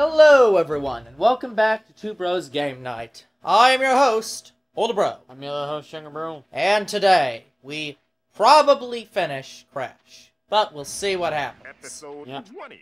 Hello, everyone, and welcome back to Two Bros Game Night. I am your host, Older Bro, I'm your other host, Younger Bro. and today we probably finish Crash, but we'll see what happens. Episode Yeah. 20.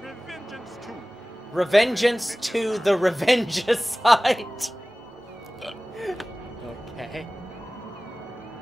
Revengeance 2. Revengeance to the Revengicide. Okay.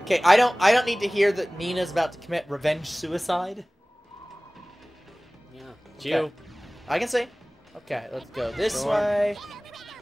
Okay, I don't, I don't need to hear that Nina's about to commit revenge suicide. Yeah. It's you. I can see. Okay, let's go this Sure. way.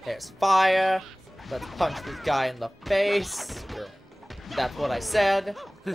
There's fire. Let's punch this guy in the face. That's what I said.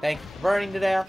Thank you for burning to death.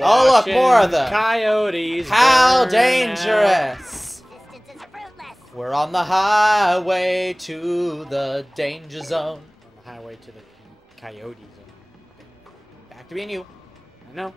Oh, look, more of Watching them. Coyotes. How burn dangerous! Distance. We're on the highway to the danger zone. On the highway to the coyote zone. Back to being you. I know.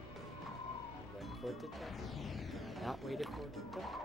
Not for?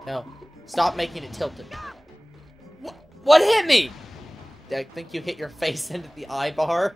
No, stop making it tilted. What? What hit me? I think you hit your face into the eye bar.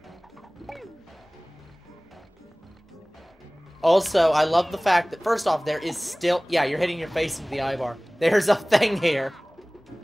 Also, I love the fact that, first off, there is still... Yeah, you're hitting your face into the eye bar. There's a thing here.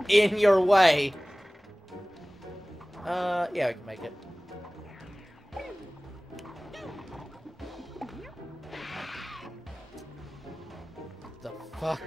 In your way. Uh, yeah, we can make it. Fuck?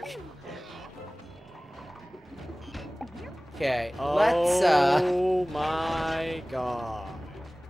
Okay, let's, uh... Oh my god.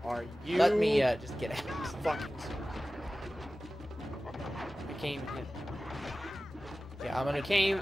Are you? Let me, uh, just get out. Fucking. I came. Yeah, I'm gonna... came.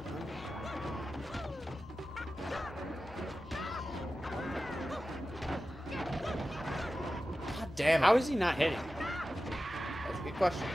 God damn it. How is he not hitting? That's a good question.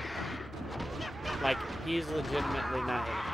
Like he's legitimately not hitting.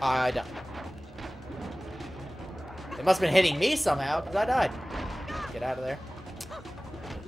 I died. They must have been hitting me somehow, because I died. Get out of there.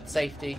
Safety.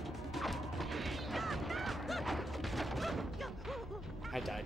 I died.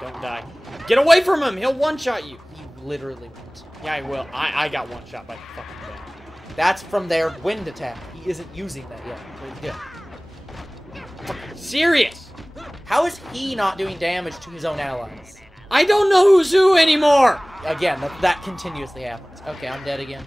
Don't die. Get away from him! He'll one-shot you! He literally won't. Yeah, I will. I, I got one-shot by the fucking thing. That's from their wind attack. He isn't using that yet. good. Serious! How is he not doing damage to his own allies? I don't know who's who anymore! Again, that, that continuously happens. Okay, I'm dead again.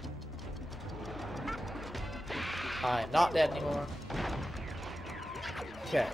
I am not dead anymore. Okay.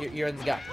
You're, you're in the guy.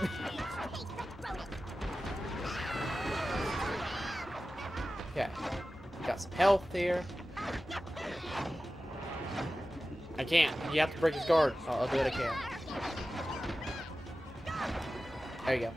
okay. Got some health here. I can't. You have to break his guard. I'll, I'll do what I can. There you go.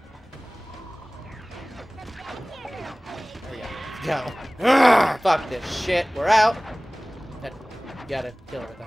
There we go. Let's go. Ugh! Fuck this shit. We're out. That, you gotta kill everything.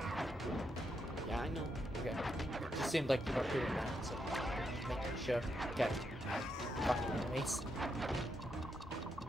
Yeah, I know. Okay. Just seemed like you were doing that, so making sure. Okay. Fucking enemies.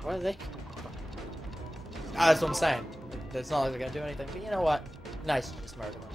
What are they? Ah, that's what I'm saying. It's not like they're gonna do anything, but you know what? Nice to just murder them.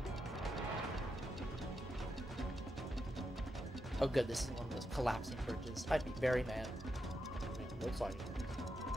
Oh good, this is one of those collapsing bridges. I'd be very mad. I mean, it looks like it.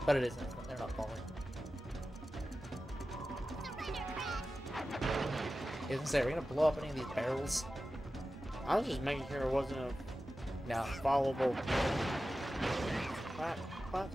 But it isn't. They're not falling. I was gonna say, are we gonna blow up any of these barrels? I was just making sure it wasn't a No. followable. What? What?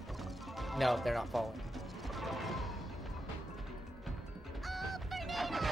No, they're not falling.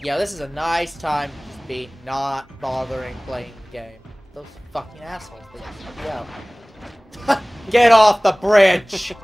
Yeah, this is a nice time to just be not bothering playing the game. Those fucking assholes, they just. Get off the bridge!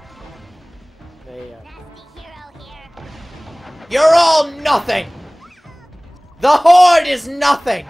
They, uh, The hero here. You're all nothing! The Horde is nothing!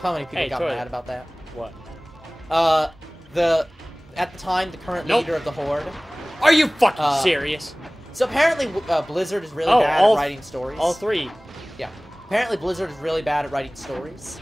How many people Hey, got mad about that? what? Uh, the... At the time, the current Nope. leader of the Horde. Are you fucking Uh, serious? So apparently, uh, Blizzard is really Oh, bad at writing stories. All three. Apparently, Blizzard is really bad at writing stories.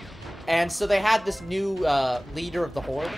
And so they had this new uh, leader of the Horde.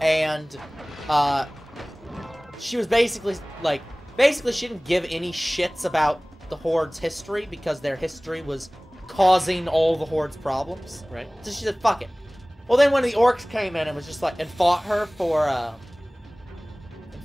And uh, she was basically, like, basically she didn't give any shits about the Horde's history because their history was causing all the Horde's problems. Right. So she said, fuck it. Well, then when the orcs came in and was just like, and fought her for, uh,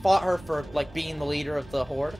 fought her for, like, being the leader of the Horde,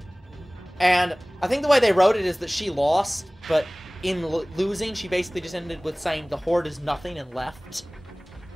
And I think the way they wrote it is that she lost, but in lo- losing, she basically just ended with saying the horde is nothing and left.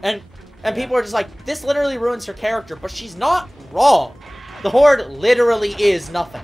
And and people are just like, this literally ruins her character, but she's not wrong. The horde literally is nothing.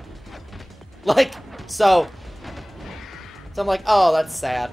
Like, so. So I'm like, oh, that's sad.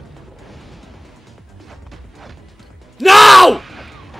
No!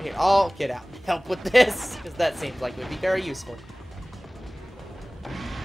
Here, I'll get out and help with this, because that seems like it would be very useful.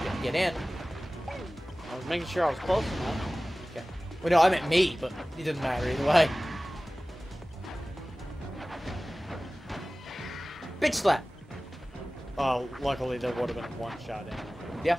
Get, get in. I was making sure I was close enough. Okay. Well, no, I meant me, but it didn't matter either way. Bitch slap. Uh, luckily there would have been one shot in. Yeah.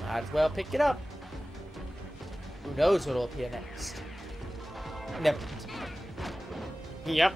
Might as well pick it up. Who knows what'll appear next? Never. Yep.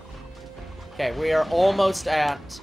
Okay, we are almost at...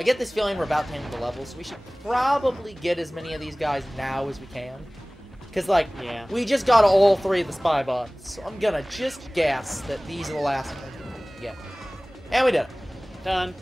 I get this feeling we're about to end the level, so we should probably get as many of these guys now as we can. Because, like, Yeah. we just got all three of the spy bots, so I'm gonna just guess that these are the last ones we get. And we did it. Done.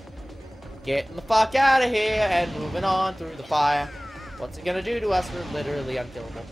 Getting the fuck out of here and moving on through the fire. What's it gonna do to us? We're literally unkillable.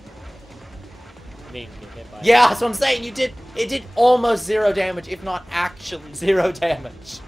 Didn't get hit by Yeah, that's what I'm saying. You did. It did almost zero damage, if not actually zero damage.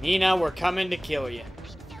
Nina, we're coming to kill you.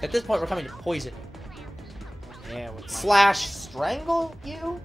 At this point, we're coming to poison you. Yeah, with my Slash strangle you?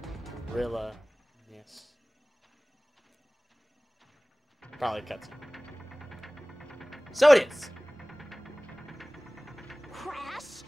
gorilla. Yes. Probably cuts. So it is. Crash!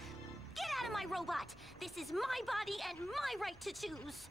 Get out of my robot! This is my body and my right to choose!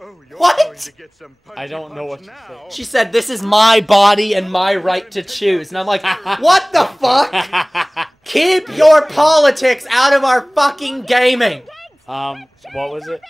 Oh, you're What? going to get some I don't know what punch you now. She said, "This is my body and my right to choose," and I'm like, "What the fuck? Keep your politics out of our fucking gaming." um, what was it?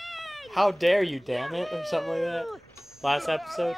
How dare you, damn it, or something like that. Last episode.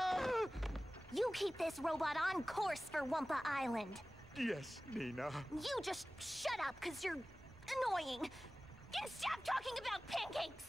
You keep this robot on course for Wumpa Island. Yes, Nina. You just shut up because you're annoying. And stop talking about pancakes!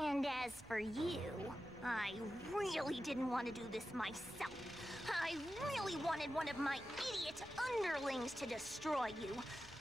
And as for you, I really didn't want to do this myself. I really wanted one of my idiot underlings to destroy you.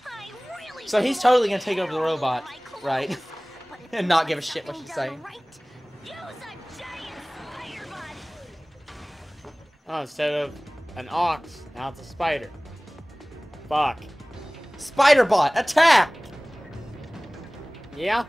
I really So he's totally gonna take over the robot, right? And not give a shit what something she's saying. Right, use a giant. Oh, instead of an ox, now it's a spider. Fuck. Spiderbot, attack! Yeah?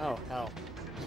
Oh, hell.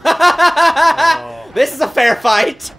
Oh. This is a fair fight.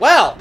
Well,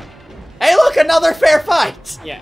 hey, look, another fair fight. Yeah.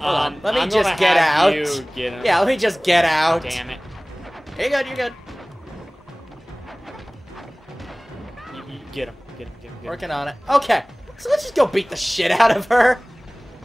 Hold on, Um, let me I'm just get out. Yeah, let me just get out. Damn it. You're good. You're good. You, you get him. Get him. Get him. Get him. Working on it. Okay, so let's just go beat the shit out of her.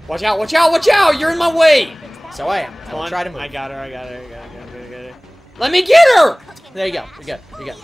Watch out! Watch out! Watch out! You're in my way. So I am. I will try to move. I got her. I got her. I got her. I got her. I got her, I got her. Let me get her. There you go. You're good. You're good.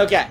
Okay.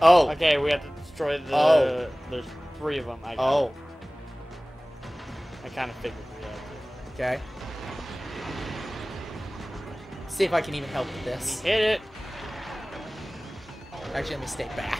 Oh. Okay, we have to destroy the. Oh. There's three of them. I got Oh. I kind of figured we had to. Okay. See if I can even help with this. hit it. Actually, let me stay back.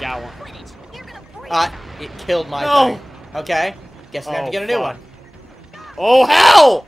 Got one. Quit it. You're gonna break. Uh, it killed my No. thing. Okay. Guess we have to Oh, get a new fuck. one. Oh hell!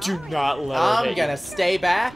Do not let I'm hit gonna you. stay back.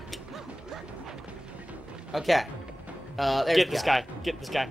Okay. Uh, there Get this go. guy. Get this guy.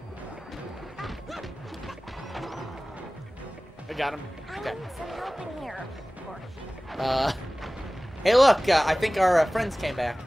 I got him. I Okay. need some help in here. Uh, hey, look. Uh, I think our uh, friends came back.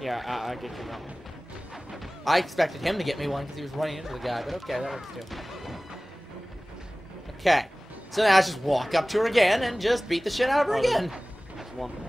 Yeah, I, I'll get you one. I expected him to get me one because he was running into the guy, but okay, that works too. Okay. So now I just walk up to her again and just beat the shit out of her Oh, again. One more.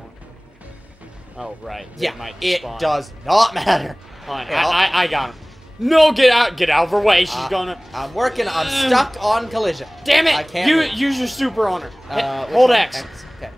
Oh right. They Yeah, it spawn. does not matter. Hold on, I'll- I, I, I got him. No, get out! Get out of her way! She's Uh, gonna. I'm working. I'm stuck on collision. Damn it! I can't You, move. use your super on her. Uh, which hold one? X. Okay.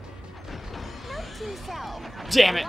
note to self. Damn it!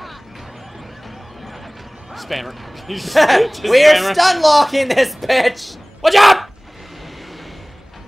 Spammer. You just- just We're spammer. stun locking this bitch. Watch out!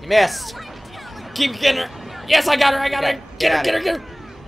You missed. I'm telling Keep getting her. Yes, I got her. I got Okay, her. get Get, her. Get her. Get her.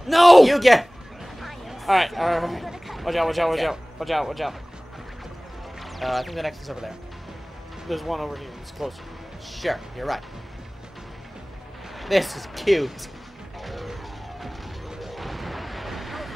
No. You get. All right. so All right. good Okay. at cutting Watch out. Watch out. Watch Okay. out. Watch out. Watch out. Uh, I think the next one's over there. there's one over here. It's closer. Sure, you're right. This is cute. Oh,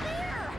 there!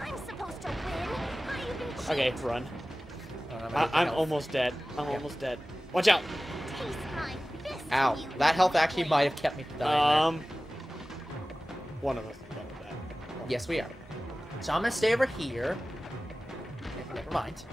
I'm supposed to win. I even Okay, run. I don't have I, anything I'm almost dead. I'm Yeah. almost dead. Watch out. Taste my fist, Ow. That health actually might have kept me from dying Um, one of us is gonna die. there. Yes, we are. So I'm gonna stay over here. Never mind.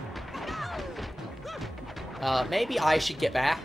Uh, maybe I should get back.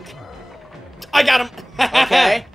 I got him. Okay.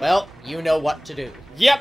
well, you know what to do. yep.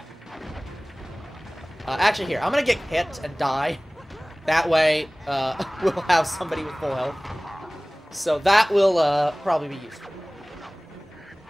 Uh, actually, here, I'm gonna get hit and die. That way, uh, we'll have somebody with full health. So that will, uh, probably be useful.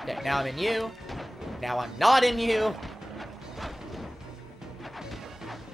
Okay, now I'm in you. Now I'm not in you.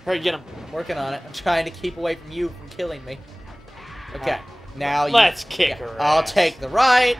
Hurry, get him. I'm working on it. I'm trying to keep away from you from killing me. Okay, now you... Let's kick yeah, her I'll ass. take the right.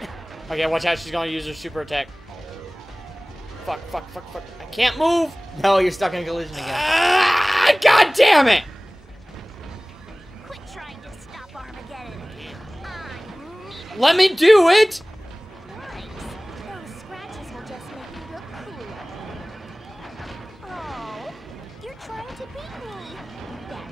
Okay, watch out. She's gonna use her super attack. Fuck, fuck, fuck, fuck. I can't move. No, you're stuck in a collision again. Ah, God damn it. Quit trying to stop Armageddon. I it. Let me do it.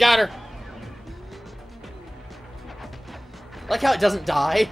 Got her. Like how it doesn't die.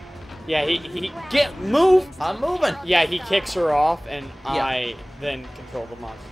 Yeah, he, he get move. I'm moving. Yeah, he kicks her off, and Yeah. I then control the monster.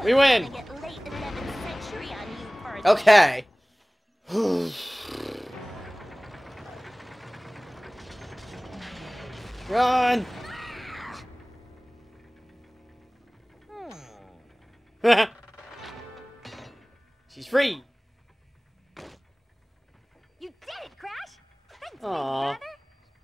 I We win. gonna get late 11th century on you for a Okay. Run. Hmm. She's free. You did it, Crash! Thanks, big brother.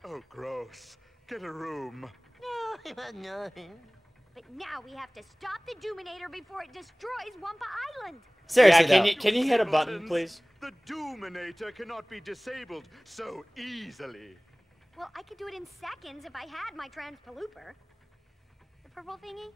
Oh, gross. Get a room. No, nothing. But now we have to stop the Doominator before it destroys Wumpa Island. Seriously, yeah, can though. you can you hit a button, please? The Doominator cannot be disabled so easily. Well, I could do it in seconds if I had my transpalooper. The purple thingy?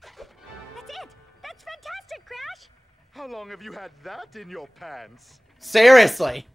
That's it! That's fantastic, Crash! How long have you had that in your pants? Seriously.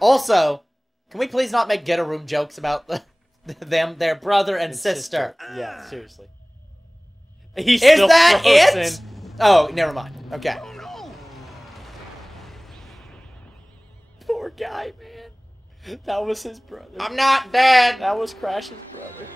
Also, can we please not make get a room jokes about the, them, their brother and His sister? Ah. Yeah, seriously. He's Is still that it? Oh, never mind. Okay. Oh, Poor guy, man. That was his brother. I'm not dead. That was Crash's brother.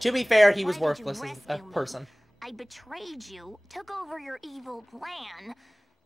To be fair, he was Why did you worthless as a person. I betrayed you, took over your evil plan,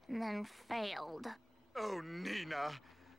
and then failed. Oh, Nina.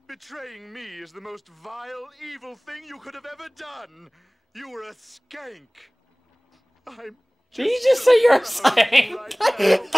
Betraying me is the most vile, evil thing you could have ever done. You were a skank. I'm. Did you just say you're a so proud of you skank?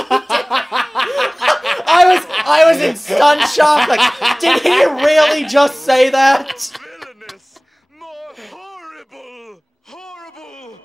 I was I was in stunned shock. Like, did he really just say that? Villainous! More horrible! Horrible!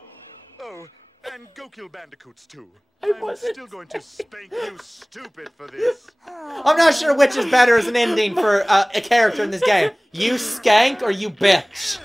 Oh, and go kill bandicoots too. I I'm wasn't still going to spank you stupid for this. I'm not sure which is better as an ending for uh, a character in this game. You skank or you bitch.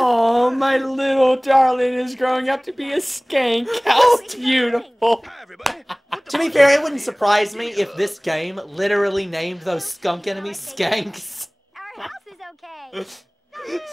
Oh, my little darling is growing up to be a skank. How beautiful. Hi, everybody. What the To be fair, it wouldn't surprise me if this game literally named those skunk enemies skanks. Our house is okay.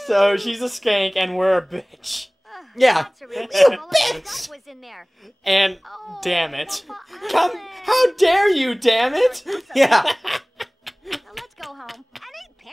So she's a skank and we're a bitch. Yeah. That's a relief. You All bitch. was in there. And Oh, damn it. Come, how dare you, damn it. Yeah. Now let's go home and eat pancakes.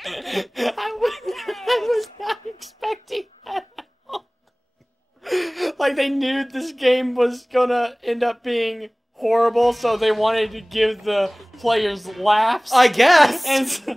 I was, I was not expecting that. like they knew this game was gonna end up being horrible, so they wanted to give the players laughs. I guess. and so,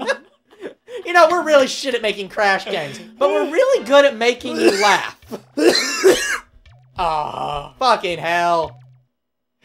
You know, we're really shit at making crash games, but we're really good at making you laugh. ah, Fucking hell.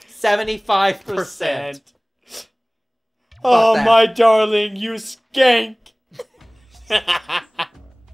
75%. percent. Oh my darling, you skank.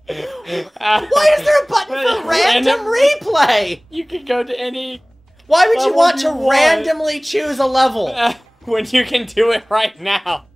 Why is there a button for random replay? You can go to any Why would you want you to want. randomly choose a level? when you can do it right now.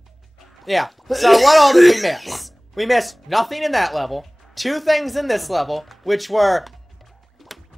Yeah. So what all did we miss? We missed nothing in that level. Two things in this level, which were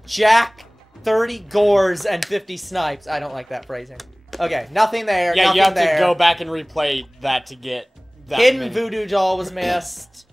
Jack 30 gores and 50 snipes. I don't like that phrasing. Okay, nothing there. Yeah, nothing you have there. to go back and replay that to get that Hidden many. voodoo doll was missed.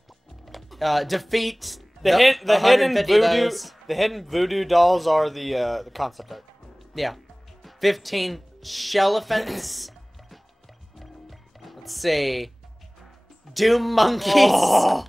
Uh, defeat The, hid, the hidden voodoo, the hidden voodoo dolls are the uh, the concept art. Yeah. 15 Shellephants. Let's see. Doom monkeys. Oh.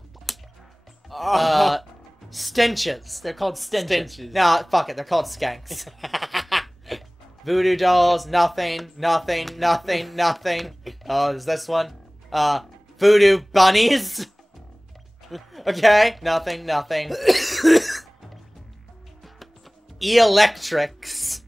Uh, stenches. They're called stenches. Stenches. Nah, fuck it. They're called skanks. Voodoo dolls. Nothing. Nothing. Nothing. Nothing. Oh, is this one. Uh, voodoo bunnies. okay. Nothing. Nothing. Electrics.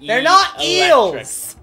They're not Electric. eels.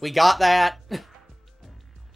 We got that.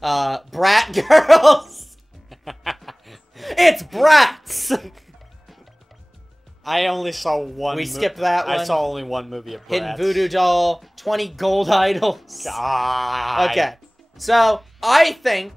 Uh, brat girls. it's brats. I only saw one. We skipped that I saw only one movie of brats. Hidden voodoo doll. 20 gold idols. God. Okay. So, I think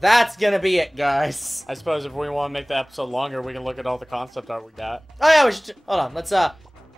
that's gonna be it, guys. I suppose if we want to make the episode longer, we can look at all the concept art we got. Oh yeah, we should, hold on. Let's, uh,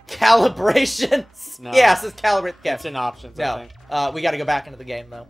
calibrations. No. Yes, let's calibrate the It's in options, I No, think. uh, we gotta go back into the game, though.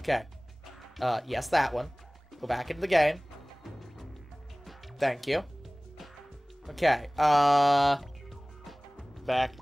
Okay. Uh, yes, that one. Go back into the game. Thank you. Okay, uh... Back.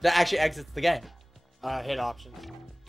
That actually exits the game. Uh, hit options.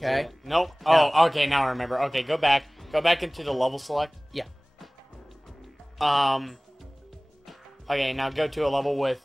Okay. Nope. No. Oh, okay. Now I remember. Okay, go back. Go back into the level select. Yeah. Um. Okay, now go to a level with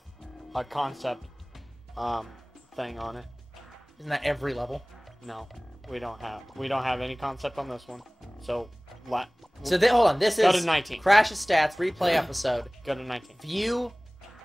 a concept, um, thing on it. Isn't that every level? No, we don't have. We don't have any concept on this one. So, la- So, th hold on. This Go is to 19. Crash's stats, replay episode. go to 19. View...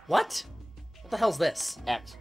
What? What the hell's this? X.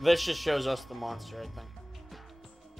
This just shows us the monster, I think.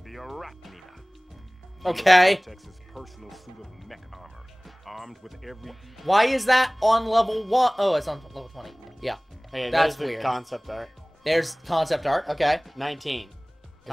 The Arachnina. Okay. Texas personal suit of mech armor, armed with every Why is that on level 1? Oh, it's on level 20. Yeah. Okay, That's the weird. concept art. There's concept art. Okay. 19. This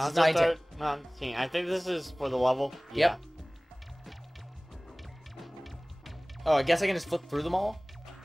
is Concept 19. art, 19. I think this is for the level. Yep. Oh, I guess I can just flip through them all?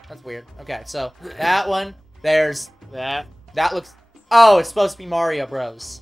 That's weird. Okay, so that one. There's... That. That looks... Oh, it's supposed to be Mario Bros.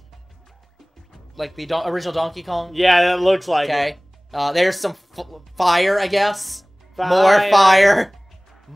Like the original Donkey Kong. Yeah, that looks like it. Okay. Uh, there's some f- fire, I guess. More fire.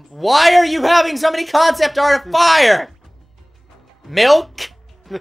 Why are you having so many concept art of fire? Milk?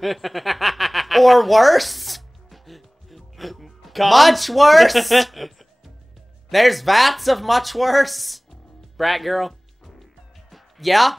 Or worse? Come. Much worse? There's vats of much worse? Brat girl. Yeah?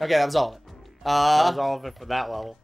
Okay, that was all of it. that was Uh, all of it for that level.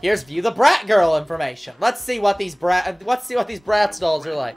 here's view the brat girl information. Let's see what these brat let's see what these brats dolls are like.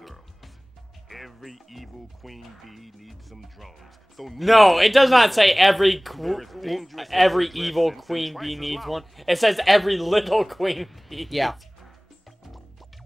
Every evil queen bee needs some drones. So No, it does not say every qu- There is dangerous every evil queen bee needs one. It says every little queen bee. Yeah.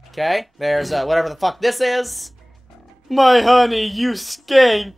Okay, there's uh, whatever the fuck this is. My honey, you skank.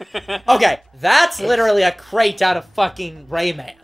Okay, that's literally a crate out of fucking Rayman.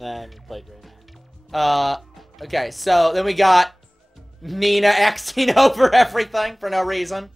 I haven't played Rayman. Uh, okay, so then we got Nina Xing over everything for no reason.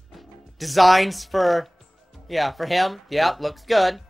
Designs for, yeah, for him. Yeah, looks good.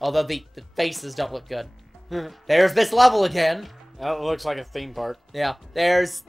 Although the, the faces don't look good. There's this level again. That looks like a theme park. Yeah, there's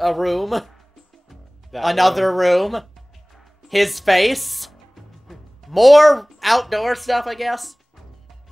a room. That Another room. His face. More outdoor stuff, I guess.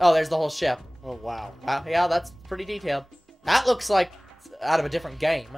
Oh, there's the whole ship. Oh wow. Wow, yeah, that's pretty detailed. That looks like out of a different game.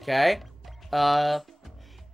Okay. Uh,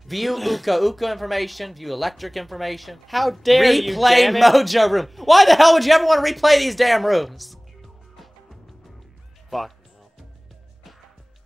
view Uka Uka information. View electric information. How dare you, replay. Mojo room. Why the hell would you ever want to replay these damn rooms? Fuck.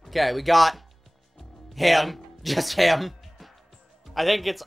Okay, we got him. Him. Just him. I think it's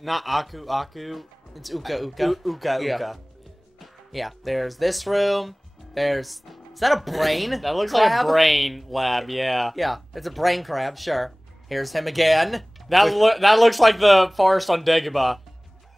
not Aku Aku. It's Uka Uka. U- Uka Yeah. Uka. Yeah, there's this room. There's. Is that a brain? That looks like a brain lab. Yeah. Yeah, it's a brain crab, sure. Here's him again. That With- loo- that looks like the forest on Dagobah.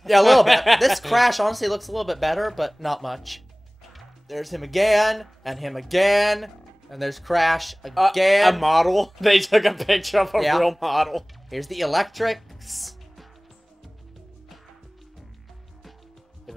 Yeah, a little bit. This crash honestly looks a little bit better, but not much. There's him again, and him again, and there's Crash Uh, again. a model. They took a picture of a Yeah. real model. Here's the electrics.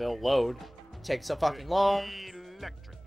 They'll load. Takes so fucking long. Electric.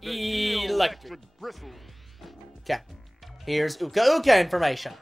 Electric. bristle. Okay. Here's Uka Uka information.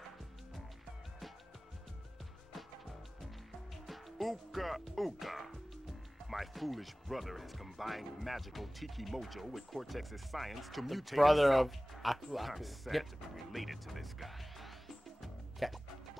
Uka Uka. My foolish brother has combined magical Tiki Mojo with Cortex's science to The mutate brother of himself. Aku I'm Aku. sad Yep. to be related to this guy. Okay.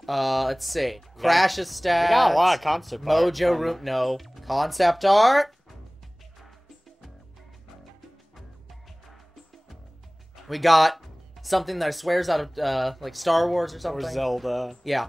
Uh, let's see. We got- Crashes stats. We got a lot of concept art Mojo from room. No. Concept art. We got something that swears out of uh, like Star Wars or something. Or. Zelda. Yeah.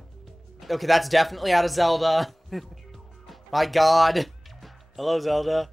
Okay, that's definitely out of Zelda. My God. Hello, Zelda.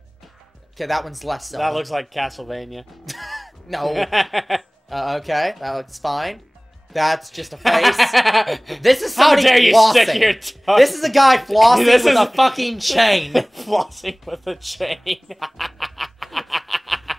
Okay, that one's less Zelda. That looks like Castlevania. no. uh, okay, that looks fine. That's just a face. this is How dare you flossing. stick your tongue? This is a guy flossing This with is- a fucking chain. flossing with a chain.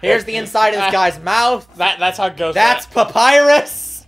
Here's the inside of this guy's mouth. That that's how it goes. That's papyrus.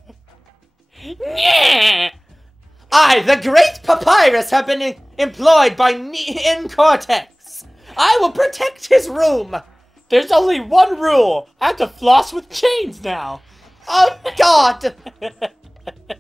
yeah. I, the great papyrus, have been employed by me in Cortex. I will protect his room. There's only one rule. I have to floss with chains now. Oh God.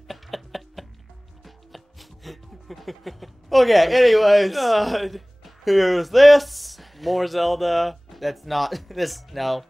Okay. Anyways, God. here's this. More Zelda. That's not this. No,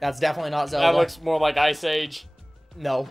that's definitely not Zelda. That looks more like Ice Age. no.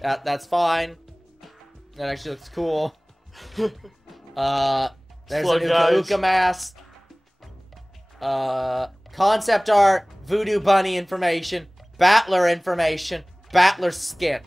That that's fine. That actually looks cool. uh, there's Slug an Uka guys. Uka mask. Uh, concept art, Voodoo Bunny information, Battler information, Battler skin.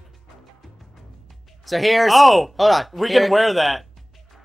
So here's. Oh, hold on. we Here- can wear that.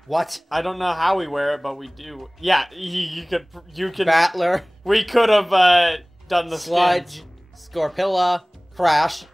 what? I don't know how we wear it, but we do. Yeah, you, you could. You can. Battler, we could have uh, done the Sludge, skins. Scorpilla, Crash,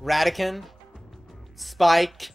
Radican, Spike,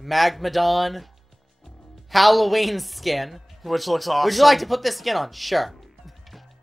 Magmadon, Halloween skin. which looks awesome. Would you like to put this skin on? Sure.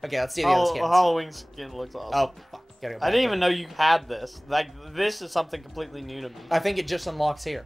Okay, let's see the other skins. Halloween skin looks awesome. Oh. Gotta go I didn't there. even know you had this. Like this is something completely new to me. I think it just unlocks here.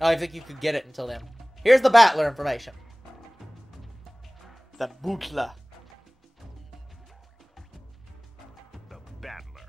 I think you could get it until then. Here's the Battler information. The Butla. The Battler.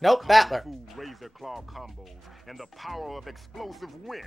Nope, Battler. Fu razor claw combos and the power of explosive wind.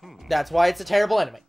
Hmm. That's why it's a terrible enemy.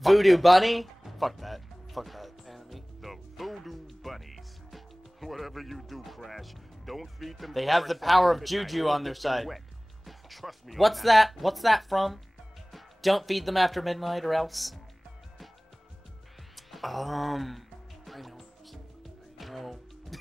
Voodoo Bunny. Fuck that. Fuck that Whatever you do, Crash, don't feed them. They have the power of juju on their side. Trust me. What's that? What's that from? Don't feed them after midnight or else. Um, I know. I know.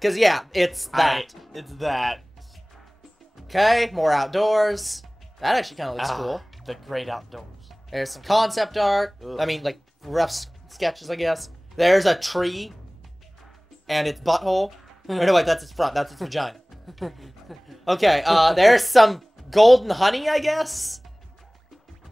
Cause yeah, it's that. I- it's that. Okay, more outdoors. That actually kind of looks Ah, cool. The great outdoors. There's some concept art. Ugh. I mean, like rough sketches, I guess. There's a tree, and its butthole. or no, wait, that's its front. That's its vagina. Okay, uh, there's some golden honey, I guess.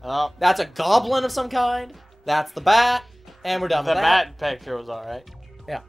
Oh, That's a goblin of some kind. That's the bat, and we're done the with that. bat picture was alright. Yeah.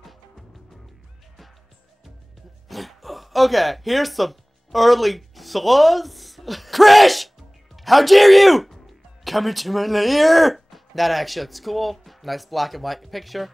okay, here's some early saws. Crash! How dare you! Come into my lair! That actually looks cool. Nice black and white picture.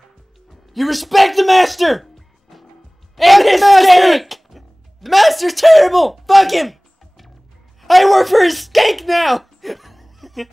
You respect the master! And his master! steak! The master's terrible. Fuck him. I work for his skank now!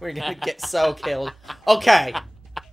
We're gonna get so killed. Okay,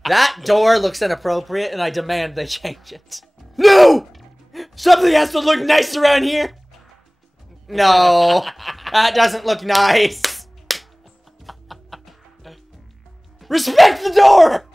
that door looks inappropriate, and I demand they change it. No! Something has to look nice around here! No, that doesn't look nice. Respect the door!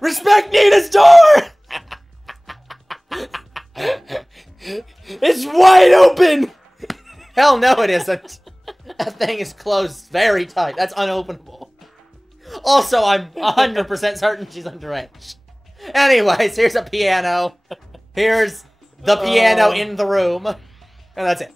Respect Nina's door. It's wide open! Hell no, it isn't. That thing is closed very tight. That's unopenable. Also, I'm 100% certain she's underage. Anyways, here's a piano. Here's the piano Oh. in the room. And that's it.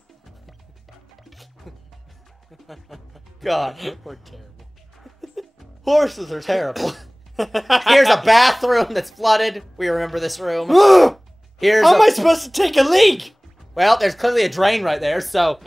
God, We're terrible. horses are terrible. Here's a bathroom that's flooded. We remember this room. How Here's am I supposed to take a leak? Well, there's clearly a drain right there, so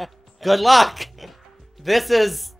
good luck. This is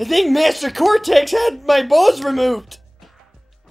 I think Master Cortex had my balls removed.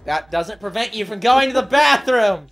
That doesn't prevent you from going to the bathroom.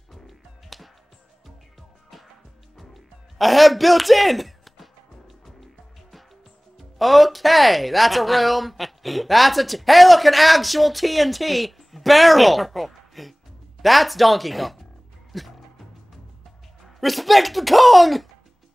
I have built in. Okay, that's a room. That's a. T- hey, look, an actual TNT barrel. That's Donkey Kong. Respect the Kong.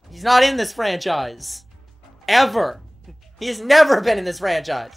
He's not in this franchise. Ever. He's never been in this franchise.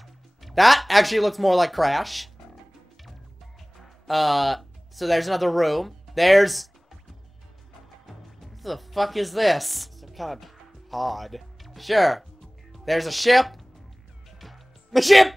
That actually looks more like Crash. Uh, so there's another room. There's... What the fuck is this? Some kind of pod. Sure. There's a ship. The ship.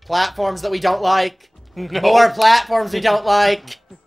Platforms that we don't like. No. More platforms we don't like.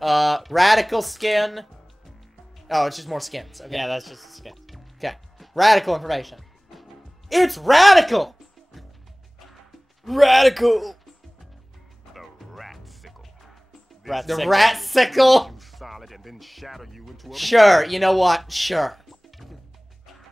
Uh, radical skin. Oh, it's just more skins. Okay. Yeah, that's just a skin. Okay. Radical information. It's radical! Radical. The Ratcicle. Rat The Ratcicle? You solid and then shatter you into a Sure, you know what? Sure.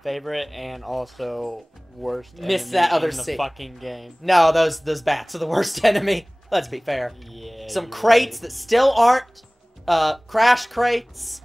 Favorite and also worst. Miss enemy that other in the seat. fucking game. No, those those bats are the worst enemy. Let's be fair. Yeah. Some you're crates right. that still aren't uh, crash crates.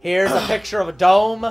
Here's a picture of a dome.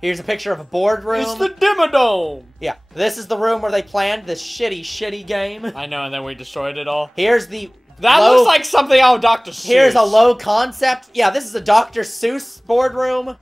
Here's a picture of a boardroom. It's the Dimmadome. Yeah, this is the room where they planned this shitty, shitty game. I know, and then we destroyed it all. Here's the That low- looks like something out of Dr. Seuss. Here's a low concept. Yeah, this is a Dr. Seuss boardroom.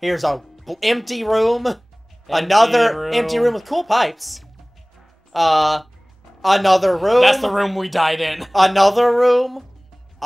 Here's a empty room. Another room. empty room with cool pipes. Uh, another room. That's the room we died in. Another room.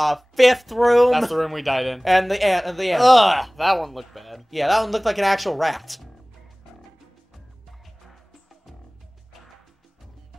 A fifth room. That's the room we died in. and the and the end. Ugh, that one looked bad. Yeah, that one looked like an actual rat.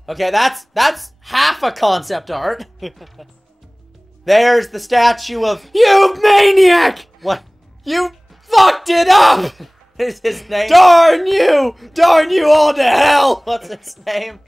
Okay, that's that's half a concept art. There's the statue of You maniac! what You fucked it up! is his name? Darn you! Darn you all to hell! What's his name?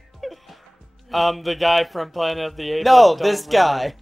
Um, the guy from Planet of the Apes. No, this remember. guy.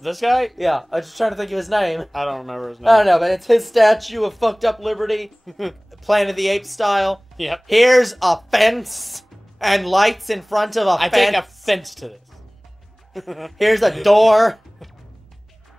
This guy? Yeah, I was just trying to think of his name. I don't remember his name. I don't know, but it's his statue of fucked up Liberty, Planet of the Apes style. Yep. Here's a fence and lights in front of a I fence. I take offense to this. Here's a door.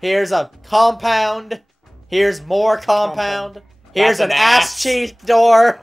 Here's a compound. Here's more compound. Here's That's an, an ass ass. cheek door.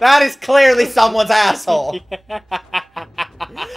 That is clearly someone's asshole.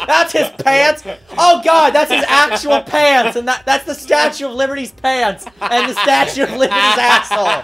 That's his pants. Oh god, that's his actual pants, and that, that's the Statue of Liberty's pants, and the Statue of Liberty's asshole.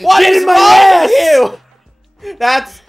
What Get is in my wrong with you? That's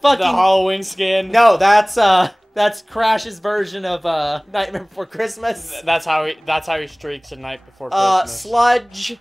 fucking the Halloween skin. no. That's uh, that's Crash's version of uh, Nightmare Before Christmas. That's how he. That's how he streaks a night before Christmas. Uh, Sludge.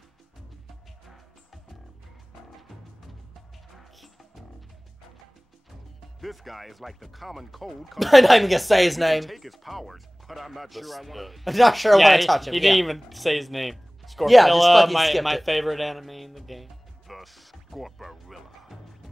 This guy is like the common cold. I'm not even gonna say his name. Take his powers, but I'm not This sure I want good. I'm not sure I want to touch him. he didn't even say his name. Scorpilla, Yeah, just fucking my, my it. favorite anime in the game. the Scorporilla.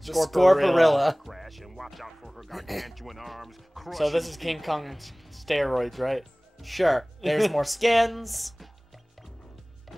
The Scorporilla. Scorporilla. Crash and watch out for her gargantuan arms. So this is King you. Kong's steroids, right? Sure. There's more skins.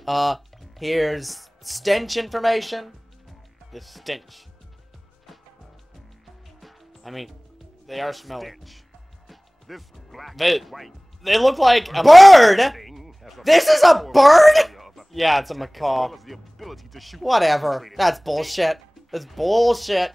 Uh, here's stench information. The stench. I mean, they are smelly. This black They- white They look like a Bird. thing This is a bird? Yeah, it's a macaw. well as the ability to shoot Whatever. That's bullshit. That's bullshit.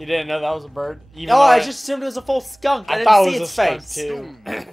You didn't know that was a bird? Even No, I just assumed it was a full skunk. I, I didn't thought it see was a its skunk, face. too.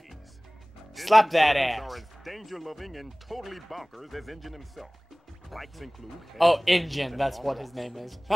Slap that ass. Danger-loving and totally bonkers as N. Gin himself. Likes include Oh, heavy engine. That's what his name is.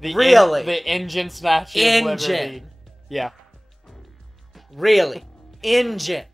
the en- Really? the N. Gin statue. of N. Gin. Yeah. Really. N. Gin.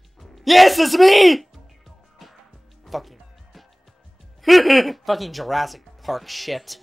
Yes, it's me. Fucking. Fucking Jurassic Park shit.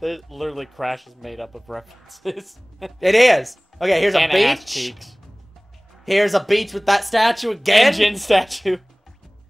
There's literally Crash is made up of references. It is. Okay, here's a and ass beach. Here's a beach with that statue again. N. Gin statue.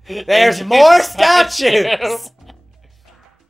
There's N. Gin more statue.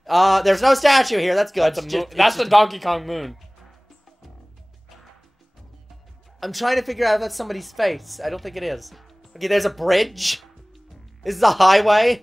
Uh, there's no statue here. That's good. That's, just- that's the Donkey Kong moon. I'm trying to figure out if that's somebody's face. I don't think it is. Okay, there's a bridge. This is a highway.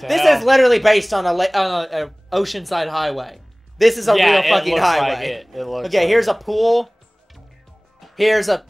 This is literally based on a, on a, a Oceanside highway. This is a yeah, real it fucking looks highway. Like it. It looks Okay, like here's it. a pool. Here's a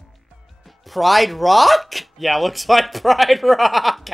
Pride Rock. Yeah, looks like Pride Rock.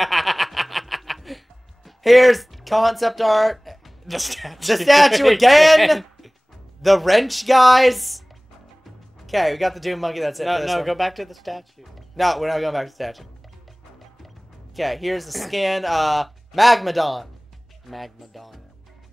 Here's concept art. The statue. The statue again. The wrench guys. Okay, we got the Doom Monkey. That's it. for No, this no, one. go back to the statue. No, we're not going back to the statue. Okay, here's the skin. Uh, Magmadon. Magmadon.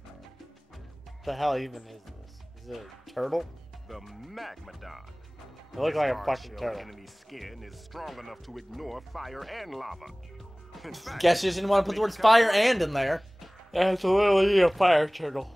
What the hell even is this? Is it a turtle? The Magmadon. It looks like a fucking shell turtle. enemy skin is strong enough to ignore fire and lava. Fact, Guess you didn't want to put the words fire and in there. It's literally a fire turtle.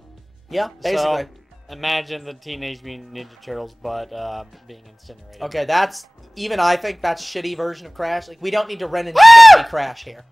Yeah, basically. So, imagine the Teenage Mutant Ninja Turtles, but um, being incinerated. Okay, that's even I think that's shitty version of Crash. Like we don't need to Ren and Stimpy Crash here.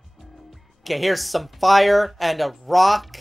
Okay, here's some fire and a rock.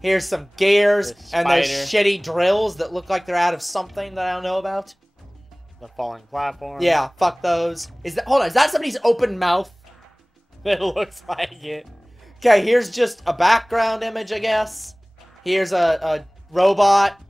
Here's some gears and those shitty drills that look like they're out of something that I don't know about. The falling platform. Yeah, fuck those. Is that hold on? Is that somebody's open mouth? it looks like it. Okay, here's just a background image, I guess. Here's a, a robot.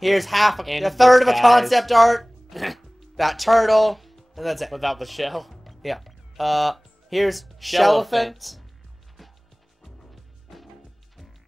Here's half a, a third of a concept art. that turtle, and that's it. Without the shell. Yeah. Uh, here's Shellephant. Shellephant.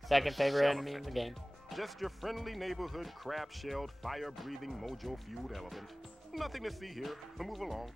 Second favorite enemy in the game. just your friendly neighborhood crab-shelled, fire-breathing, mojo-fueled elephant. Nothing to see here. Move along.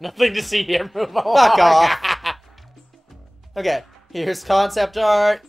Nothing to see here. Move along. Fuck off. Okay, here's concept art.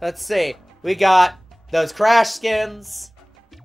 Let's see. We got those Crash skins,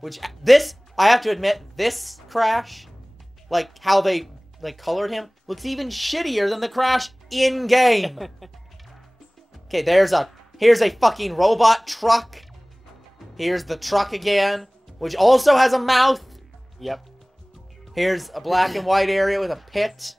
which this I have to admit, this Crash, like how they like colored him, looks even shittier than the Crash in game. okay, there's a here's a fucking robot truck. Here's the truck again, which also has a mouth. yep. Here's a black and white area with a pit.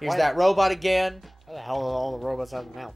Here's Why- that robot again. How the hell do all the robots have a mouth?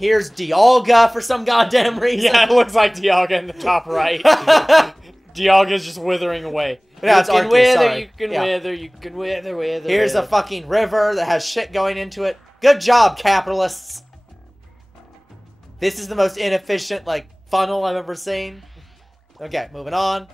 Here's Dialga for some goddamn reason. Yeah, it looks like Dialga in the top right. Dialga's just withering away. No, you it's can Arceus, wither, sorry. you can Yeah. wither, you can wither, wither. Here's a fucking river that has shit going into it. Good job, capitalists. This is the most inefficient, like, funnel I've ever seen. Okay, moving on.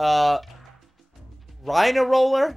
Uh, Rhino Roller?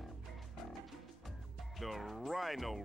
The Rhino Roller.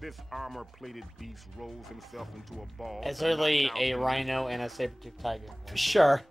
This armor-plated beast rolls himself into a ball. It's to literally a rhino and a saber-toothed tiger. Sure.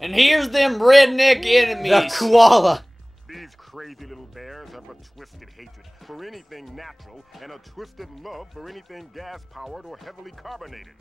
And here's them redneck enemies. The enemies. koala. These crazy little bears have a twisted hatred for anything natural and a twisted love for anything gas-powered or heavily carbonated.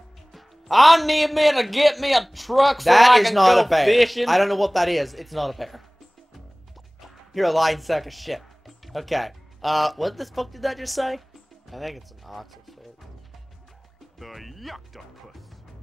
I need me to get me a truck so That I is can not go a bear. fishing. I don't know what that is. It's not a bear. You're a lying sack of shit. Okay. Uh, what the fuck did that just say? I think it's an octopus. The Yuktopus.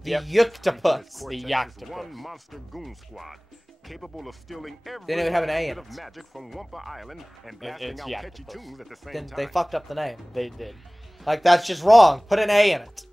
The Yep. Yuktopus. The The Yuktopus. One monster goon squad, capable of stealing every They didn't have an A bit in it. magic from Wumpa Island and It- blasting it's out catchy tunes at the same Then time. they fucked up the name. They did. Like that's just wrong. Put an A in it.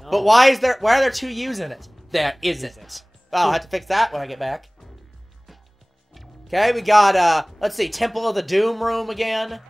No. But why is there? Why are there two U's in it? There isn't. Oh, I'll have to fix that when I get back. Okay, we got uh, let's see, Temple of the Doom room again.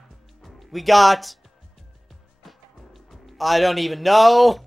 We got. I don't even know.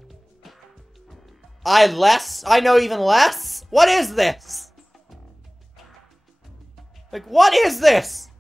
I less. I know even less. What is this? Like, what is this?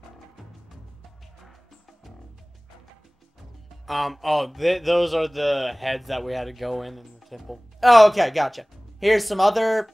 Um. Oh, th- those are the heads that we had to go in in the temple. Oh, okay, gotcha. Here's some other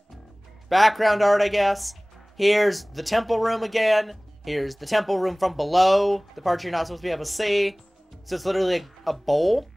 background art, I guess. Here's the temple room again. Here's the temple room from below, the part you're not supposed to be able to see. So it's literally a, a bowl.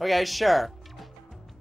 Okay, sure.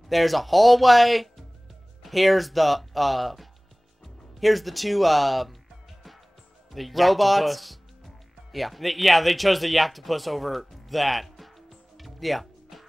There's a hallway. Here's the uh here's the two um The Robots? Yeah. Yeah, they chose the Yactopus over that. yeah.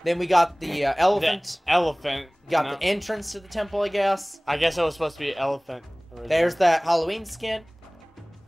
Then we got the uh, The elephant. elephant. got no. the entrance to the temple, I guess. I guess it was supposed to be elephant. originally. There's that Halloween skin.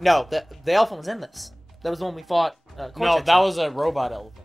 No, the the elephant was in this. That was the one we fought. Uh, No, that was a robot elephant.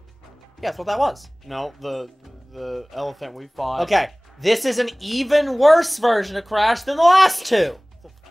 Yeah, that's what that was. No, the the elephant we fought. Okay, this is an even worse version of Crash than the last two.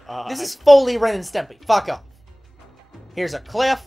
Uh, This is fully Ren and Stimpy. Fuck off. Here's a cliff.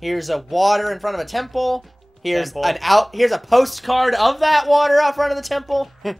Here's a water in front of a temple. Here's Temple. an out. Here's a postcard of that water out front of the temple.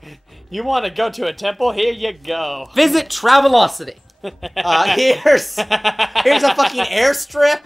You want to go to a temple? Here you go. Visit Travelocity. Uh, here's here's a fucking airstrip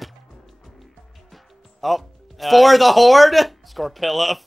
oh, uh, for the horde. Scorpilla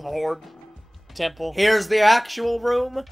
Horde Temple. Here's the actual room.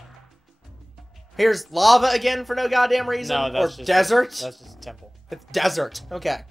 Here's lava again for no goddamn reason. No, that's or just desert. That's just a temple. It's desert. Okay.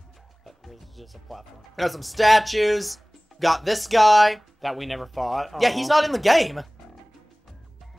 That is just a platform Got some statues. Got this guy. that we never fought. Yeah, he's not in the game.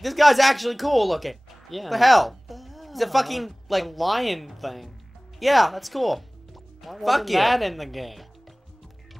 This guy's actually cool looking. Yeah. What the hell? He's a fucking like the lion thing. yeah, that's cool. Why Fuck wasn't you. that in the game?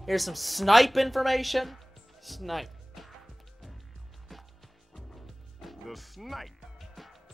Here's some snipe information. Snipe. The snipe.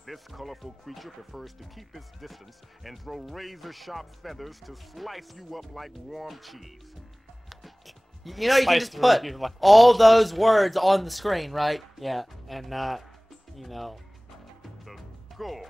This colorful creature prefers to keep its distance and throw razor-sharp feathers to slice you up like warm cheese. You know you can just put like- all those words on the screen, right? Yeah, and not, you know. The gore.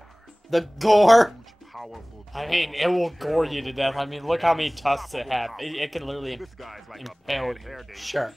The gore. I mean, it will gore you to death. I mean, look how many tusks it unstoppable have. It, it can literally. Like impale you. hair. Sure.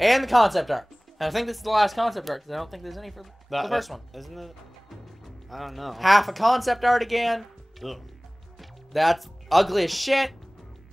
And the concept art. And I think this is the last concept art because I don't think there's any for That- the first one. Isn't it? I don't know. Half a concept art again. Ugh. That's ugly as shit.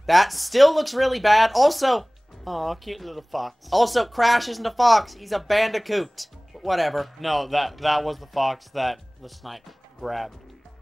That still looks really bad. Also, oh, cute little fox. also crashes into Fox. He's a bandicoot. Whatever. No, that that was the fox that the snipe grabbed.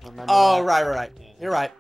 Remember? Oh, that? right, right, right. Yeah. You're right.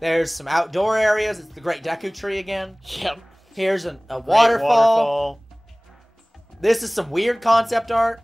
There's some outdoor areas. It's the Great Deku Tree again. Yep. Here's an, a waterfall. waterfall. This is some weird concept art.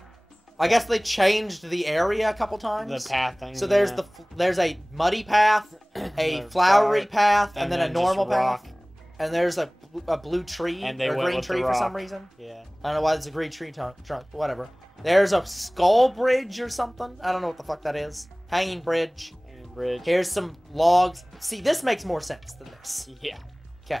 I guess they changed the area a couple times. The path thing. So there's yeah. the there's a muddy path, a flowery flower, path, and, then, a normal path, and there's a, a blue tree And they or green tree for some reason. Yeah. I don't know why there's a green tree trunk, trunk, whatever. There's a skull bridge or something. I don't know what the fuck that is. Hanging bridge. And bridge. Here's some logs. See, this makes more sense than this. Yeah. Okay.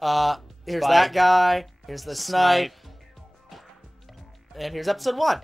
Uh, here's Spike. that guy. Here's the snipe. And here's episode one,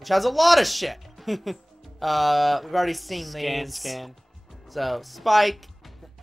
which has a lot of shit. Uh, we've already seen Scan, these. scan. So Spike.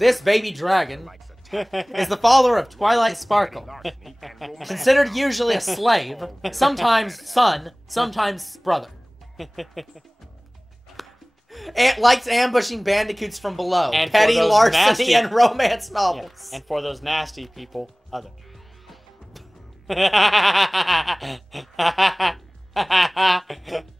This baby dragon is the follower of Twilight Sparkle. larceny, and romance. Considered usually a slave, sometimes son, sometimes brother. It likes ambushing bandicoots from below, And petty larceny, nasty- and romance Yeah. novels. And for those nasty people, other.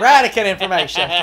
Radican information.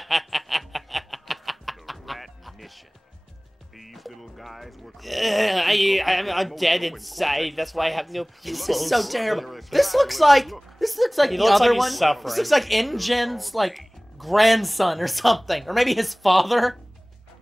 I, I'm, I'm dead inside. That's why I have no pupils. This is so terrible. This looks like this looks like He the looks other like one. suffering. This looks like N. Gin's like grandson or something, or maybe his father.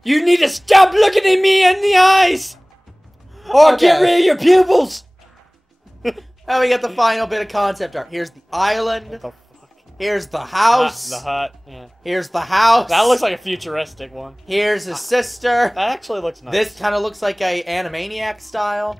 You need to stop looking at me in the eyes, or Okay. get rid of your pupils. And we got the final bit of concept art. Here's the island. What the fuck? Here's the Hut, house. the hut. Yeah. Here's the house. That looks like a futuristic one. Here's his sister. That actually looks nice. This kind of looks like a Animaniac style.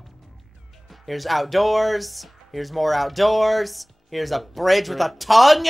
Here's outdoors. Here's more outdoors. Here's a bridge with a tongue.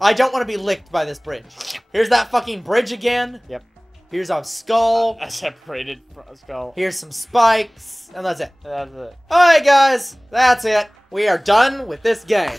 I don't want to be licked by this bridge. Here's that fucking bridge again. Yep. Here's a skull. I separated a skull. Here's some spikes. And that's it. That's it. Alright, guys. That's it. We are done with this game.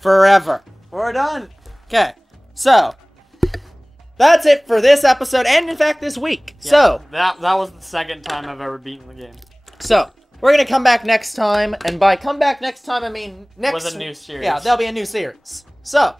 Forever. We're done. Okay. So, that's it for this episode, and in fact, this week. Yeah, So, that that was the second time I've ever beaten the game So, we're gonna come back next time, and by come back next time, I mean next. with a new series. Yeah, there'll be a new series. So,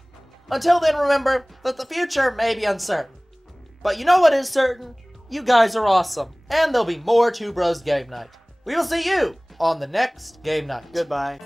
until then, remember that the future may be uncertain, but you know what is certain? You guys are awesome, and there'll be more Two Bros Game Night. We will see you on the next game night. Goodbye.